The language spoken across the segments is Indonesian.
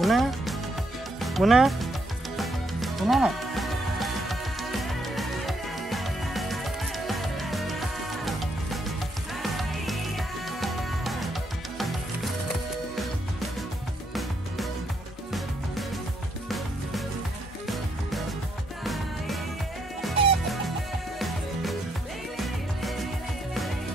Muna. Muna. Muna nak.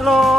Halo.